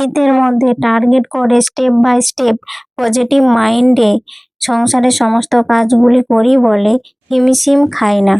শীতের মধ্যে টার্গেট করে স্টেপ বাই স্টেপ পজিটিভ মাইন্ডে সংসারের সমস্ত কাজগুলি করি বলে হিমশিম খাই না।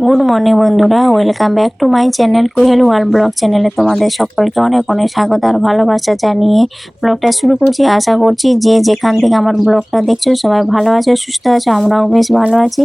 গুড মর্নিং বন্ধুরা welcome back to my channel Kuhel world blog চ্যানেলে তোমাদের সকলকে অনেক অনেক স্বাগত আর ভালোবাসা জানিয়ে ব্লগটা শুরু করছি। আশা করছি যে যেখান থেকে আমার ব্লগটা দেখছ সবাই ভালো আছে, সুস্থ আছে, আমরাও বেশ ভালো আছি।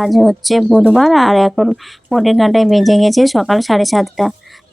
আজ হচ্ছে বুধবার আর এখন পনেরো ঘন্টায় বেজে গেছে সকাল সাড়ে সাতটা।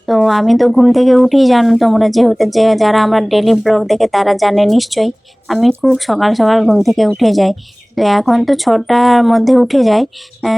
তো আমি তো ঘুম থেকে উঠি জানো তোমরা যেহেতু যে যারা আমার ডেলি ব্লগ দেখে তারা জানে নিশ্চয়ই। আমি খুব সকাল সকাল ঘুম থেকে উঠে যাই। তো এখন তো ছটার মধ্যে উঠে যাই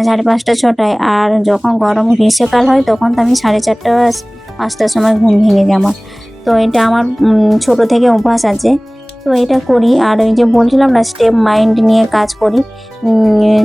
সাড়ে পাঁচটা ছটায়। আর যখন গরম গ্রীষ্মকাল হয় তখন তো আমি সাড়ে চারটা, পাঁচটার সময় ঘুম ভেঙে যায় আমার। তো এটা আমার ছোট থেকে অভ্যাস আছে। তো এটা করি। আর ওই যে বলছিলাম না স্টেপ মাইন্ড নিয়ে কাজ করি।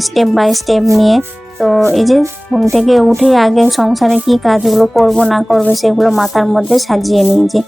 স্টেপ বাই স্টেপ নিয়ে। তো এই যে ঘুম থেকে উঠে আগে সংসারে কি কাজগুলো করব, না করব, সেগুলো মাথার মধ্যে সাজিয়ে নিই যে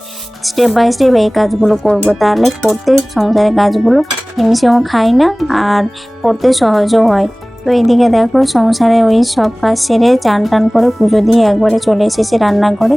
স্টেপ বাই স্টেপ এই কাজগুলো করব। তাহলে করতে সংসারের কাজগুলো হিমশিমও খাই না, আর করতে সহজও হয়। তো এইদিকে দেখো, সংসারে ওই সব কাজ সেরে চান টান করে পুজো দিয়ে একবারে চলে এসেছি রান্নাঘরে।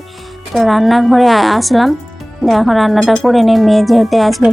তো রান্নাঘরে আসলাম। এখন রান্নাটা করে নেই মেয়ে যেহেতু আজকে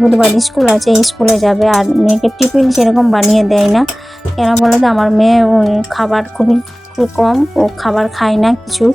বুধবার স্কুল আছে স্কুলে যাবে। আর মেয়েকে টিফিন সেরকম বানিয়ে দেয় না। কেন বলো তো? আমার মেয়ে খাবার খুবই খুব কম, ও খাবার খায় না কিছু।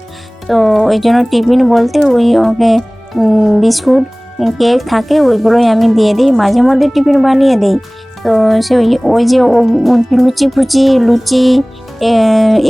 তো ওই জন্য টিফিন বলতে ওই ওকে বিস্কুট, কেক থাকে, ওইগুলোই আমি দিয়ে দিই। মাঝে মধ্যে টিফিন বানিয়ে দিই। তো সে ওই যে লুচি ফুচি, লুচি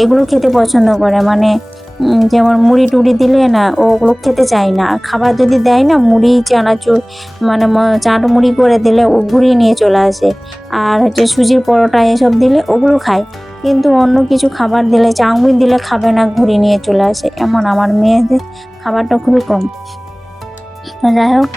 এগুলো খেতে পছন্দ করে। মানে যেমন মুড়ি টুড়ি দিলে না, ওগুলো খেতে চায় না। খাবার যদি দেয় না, মুড়ি, চানাচুর মানে চাট মুড়ি করে দিলে ও ঘুরিয়ে নিয়ে চলে আসে। আর হচ্ছে সুজির পরোটা এসব দিলে ওগুলো খায়। কিন্তু অন্য কিছু খাবার দিলে, চাউমিন দিলে খাবে না, ঘুরিয়ে নিয়ে চলে আসে। এমন আমার মেয়েদের খাবারটা খুবই কম। যাই হোক,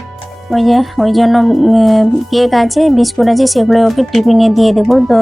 ওই যে, ওই জন্য কেক আছে, বিস্কুট আছে সেগুলো ওকে টিফিনে দিয়ে দেবো। তো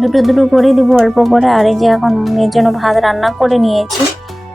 দুটো দুটো করে দেবো অল্প করে। আর এই যে এখন মেয়ের জন্য ভাত রান্না করে নিয়েছি।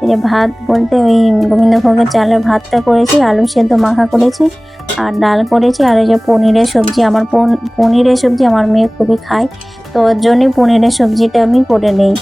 যে ভাত বলতে ওই গোবিন্দভোগের চালের ভাতটা করেছি, আলু সেদ্ধ মাখা করেছি, আর ডাল করেছি, আর ওই যে পনিরের সবজি, আমার পন- পনিরের সবজি আমার মেয়ে খুবই খায়, তো ওর জন্যই পনিরের সবজিটা আমি করে নিই।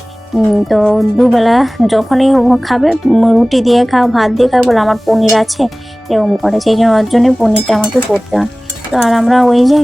তো দুবেলা যখনই খাবে, রুটি দিয়ে খাও, ভাত দিয়ে খাও বলে আমার পনির আছে, এরকম করে, সেই জন্য ওর জন্যই পনিরটা আমাকে করতে হয়। তো আর আমরা ওই যে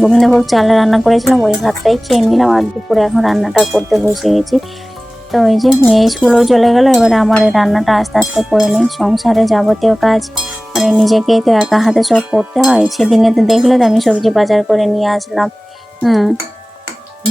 গোবিন্দভোগ চাল রান্না করেছিলাম, ওই ভাতটাই খেয়ে নিলাম, আর দুপুরে এখন রান্নাটা করতে বসে গেছি। তো ওই যে মেয়ে স্কুলেও চলে গেলো, এবারে আমার এই রান্নাটা আস্তে আস্তে করে নিই। সংসারে যাবতীয় কাজ মানে নিজেকেই তো একা হাতে সব করতে হয়। সেদিনে তো দেখলে তো আমি সবজি বাজার করে নিয়ে আসলাম। হুম।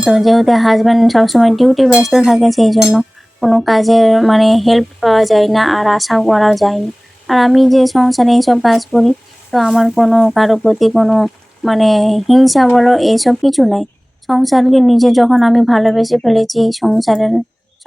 তো যেহেতু হাজব্যান্ড সবসময় ডিউটি ব্যস্ত থাকে, সেই জন্য কোনো কাজের মানে হেল্প পাওয়া যায় না আর আশাও করাও যায় না। আর আমি যে সংসারে এইসব কাজ করি, তো আমার কোনো কারও প্রতি কোনো মানে হিংসা বলো, এইসব কিছু নাই। সংসারকে নিজে যখন আমি ভালোবেসে ফেলেছি, সংসারের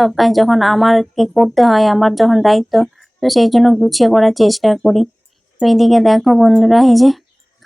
সব কাজ যখন আমারকে করতে হয়, আমার যখন দায়িত্ব, তো সেই জন্য গুছিয়ে করার চেষ্টা করি। তো এইদিকে দেখো বন্ধুরা, এই যে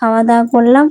খাওয়া দাওয়া করলাম।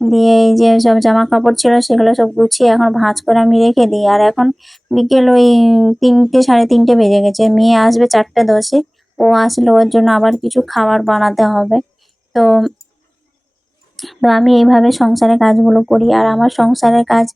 দিয়ে এই যে সব জামা কাপড় ছিল, সেগুলো সব গুছিয়ে এখন ভাঁজ করে আমি রেখে দিই। আর এখন বিকেল ওই তিনটে, সাড়ে তিনটে বেজে গেছে। মেয়ে আসবে চারটে দশে। ও আসলে ওর জন্য আবার কিছু খাবার বানাতে হবে। তো তো আমি এইভাবে সংসারের কাজগুলো করি আর আমার সংসারের কাজ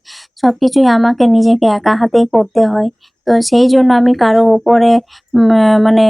সবকিছুই আমাকে নিজেকে একা হাতেই করতে হয়। তো সেই জন্য আমি কারও ওপরে মানে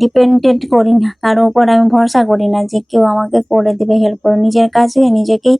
ডিপেন্ডেন্ট করি না, কারও উপর আমি ভরসা করি না যে কেউ আমাকে করে দেবে হেল্প করে নিজের কাজে নিজেকেই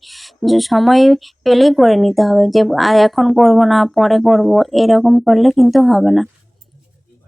সময় পেলেই করে নিতে হবে যে, আর এখন করব না, পরে করব। এরকম করলে কিন্তু হবে না।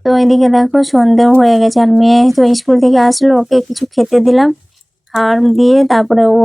তো এদিকে দেখো সন্ধেও হয়ে গেছে, আর মেয়ে তো স্কুল থেকে আসলো, ওকে কিছু খেতে দিলাম। খাওয়ার দিয়ে তারপরে ও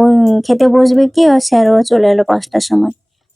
খেতে বসবে কি? আর স্যারও চলে এলো পাঁচটার সময়।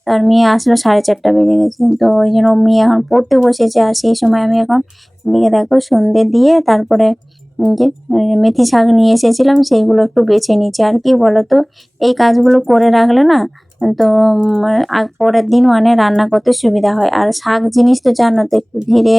তার মেয়ে আসলো সাড়ে চারটা বেজে গেছে। তো ওই জন্য ও মেয়ে এখন পড়তে বসেছে। আর সেই সময় আমি এখন এদিকে দেখো সন্ধে দিয়ে তারপরে যে মেথি শাক নিয়ে এসেছিলাম, সেইগুলো একটু বেছে নিয়েছি। আর কি বলতো, এই কাজগুলো করে রাখলে না, তো পরের দিন মানে রান্না করতে সুবিধা হয়। আর শাক জিনিস তো জানো তো, একটু ধীরে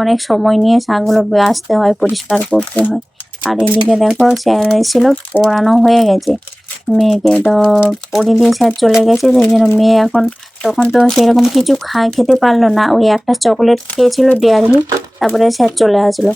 অনেক সময় নিয়ে শাকগুলো আসতে হয়, পরিষ্কার করতে হয়। আর এদিকে দেখো স্যার এসেছিল, পড়ানো হয়ে গেছে। মেয়েকে তো পড়িয়ে দিয়ে স্যার চলে গেছে, সেই জন্য মেয়ে এখন তখন তো সেরকম কিছু খায়, খেতে পারল না। ওই একটা চকলেট খেয়েছিল ডেয়ারি তারপরে স্যার চলে আসলো।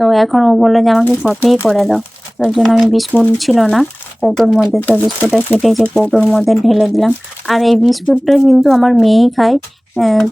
তো এখন ও বলল যে, আমাকে কফিই করে দাও। তো ওর জন্য আমি বিস্কুট ছিল না, কৌটোর মধ্যে তো বিস্কুটটা কেটেছে, কৌটোর মধ্যে ঢেলে দিলাম। আর এই বিস্কুটটা কিন্তু আমার মেয়েই খায়।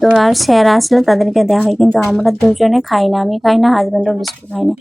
তো আর স্যার আসলে তাদেরকে দেওয়া হয়, কিন্তু আমরা দুজনে খাই না। আমি খাই না হাজবেন্ডও বিস্কুট খাই না।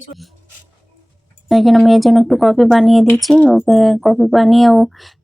তো ওই জন্য মেয়ের জন্য একটু কফি বানিয়ে দিচ্ছি। ওকে কফি বানিয়ে ও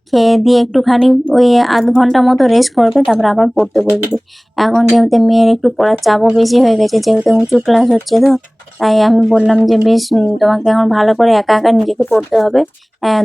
খেয়ে দিয়ে একটুখানি ওই আধ ঘণ্টা মতো রেস্ট করবে, তারপর আবার পড়তে বসবে। এখন যেহেতু মেয়ের একটু পড়ার চাপও বেশি হয়ে গেছে, যেহেতু উঁচু ক্লাস হচ্ছে তো, তাই আমি বললাম যে বেশ তোমাকে এখন ভালো করে একা একা নিজেকে পড়তে হবে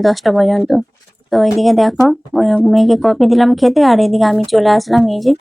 দশটা পর্যন্ত। তো ওইদিকে দেখো, ওই মেয়েকে কফি দিলাম খেতে, আর এদিকে আমি চলে আসলাম এই যে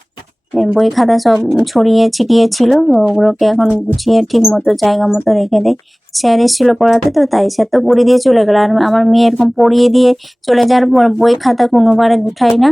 বই খাতা সব ছড়িয়ে ছিটিয়ে ছিল ওগুলোকে এখন গুছিয়ে ঠিক মতো জায়গা মতো রেখে দেয় স্যার এসেছিল পড়াতে তো, তাই স্যার তো পড়িয়ে দিয়ে চলে গেল। আর আমার মেয়ে এরকম পড়িয়ে দিয়ে চলে যাওয়ার পর বই খাতা কোনোবারে গুঠাই না।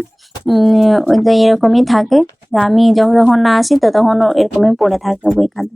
এরকমই থাকে। আমি যখন যখন না আসি তো তখন এরকমই পড়ে থাকে বই খাতা।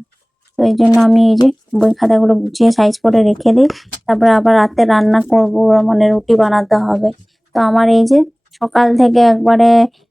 তো এই জন্য আমি এই যে বই খাতাগুলো গুছিয়ে সাইজ করে রেখে দিই। তারপরে আবার রাতে রান্না করব মানে রুটি বানাতে হবে। তো আমার এই যে সকাল থেকে একবারে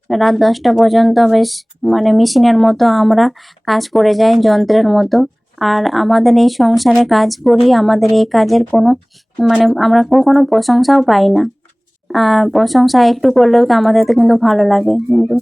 রাত দশটা পর্যন্ত বেশ মানে মেশিনের মতো আমরা কাজ করে যাই, যন্ত্রের মতো। আর আমাদের এই সংসারে কাজ করি, আমাদের এই কাজের কোনো মানে আমরা কখনো প্রশংসাও পাই না। আর প্রশংসা একটু করলেও তো আমাদের তো কিন্তু ভালো লাগে, কিন্তু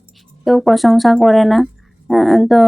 কেউ প্রশংসা করে না। তো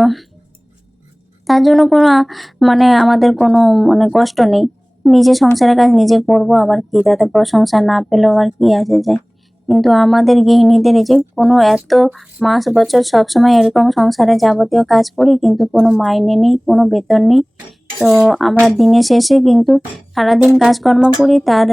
তার জন্য কোনো মানে আমাদের কোনো মানে কষ্ট নেই। নিজে সংসারের কাজ নিজে করব, আবার কি? তাতে প্রশংসা না পেলেও আর কি আছে যায় কিন্তু আমাদের গৃহিণীদের এই যে কোনো এত মাস বছর সবসময় এরকম সংসারে যাবতীয় কাজ করি, কিন্তু কোনো মাইনে নেই, কোনো বেতন নেই। তো আমরা দিনের শেষে কিন্তু সারাদিন কাজকর্ম করি, তার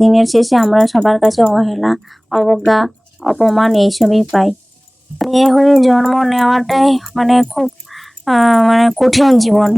দিনের শেষে আমরা সবার কাছে অবহেলা, অবজ্ঞা, অপমান এইসবই পাই। মেয়ে হয়ে জন্ম নেওয়াটাই মানে খুব মানে কঠিন জীবন।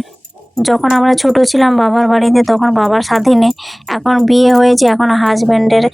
যখন আমরা ছোট ছিলাম বাবার বাড়িতে, তখন বাবার স্বাধীনে এখন বিয়ে হয়েছে, এখন হাজবেন্ডের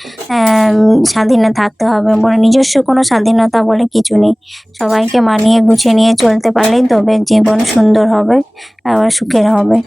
স্বাধীনে থাকতে হবে মানে নিজস্ব কোনো স্বাধীনতা বলে কিছু নেই। সবাইকে মানিয়ে গুছিয়ে নিয়ে চলতে পারলেই তবে জীবন সুন্দর হবে, আবার সুখের হবে।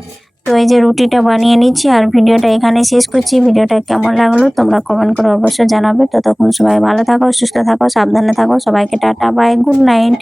তো এই যে রুটিটা বানিয়ে নিচ্ছি আর ভিডিওটা এখানে শেষ করছি। ভিডিওটা কেমন লাগল তোমরা কমেন্ট করে অবশ্যই জানাবে। ততক্ষণ সবাই ভালো থাকো, সুস্থ থাকো, সাবধানে থাকো। সবাইকে টাটা বাই গুড নাইট